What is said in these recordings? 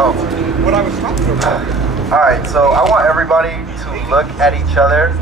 Oh. what I was talking about. All right, so I want everybody to look at each other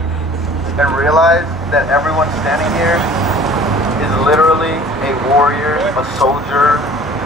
and realize that everyone standing here is literally a warrior, a soldier,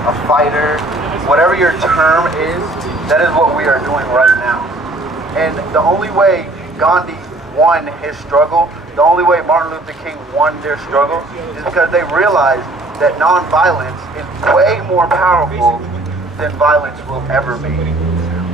a fighter, whatever your term is, that is what we are doing right now. And the only way Gandhi won his struggle, the only way Martin Luther King won their struggle, is because they realized that nonviolence is way more powerful than violence will ever be.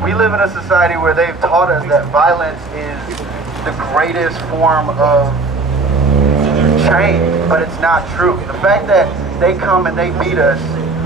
We live in a society where they've taught us that violence is the greatest form of change, but it's not true. The fact that they come and they beat us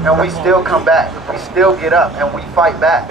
and we still come back, we still get up and we fight back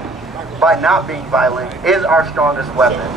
by not being violent is our strongest weapon.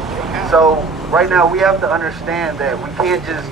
So right now we have to understand that we can't just,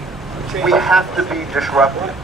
we have to be disruptive.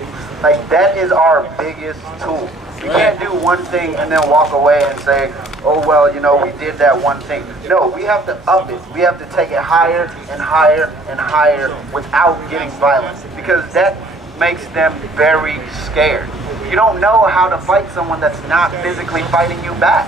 Like that is our biggest tool. You can't do one thing and then walk away and say, oh well, you know, we did that one thing. No, we have to up it. We have to take it higher and higher and higher without getting violent because that makes them very scared. You don't know how to fight someone that's not physically fighting you back.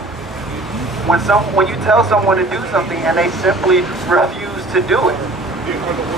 When some when you tell someone to do something and they simply refuse to do it,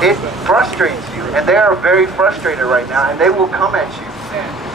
it frustrates you, and they are very frustrated right now, and they will come at you.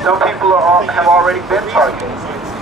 Some people all, have already been targeted.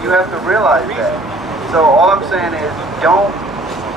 You have to realize that. So all I'm saying is, don't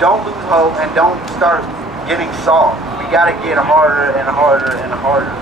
don't lose hope and don't start getting soft. We got to get harder and harder and harder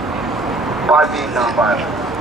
by being nonviolent.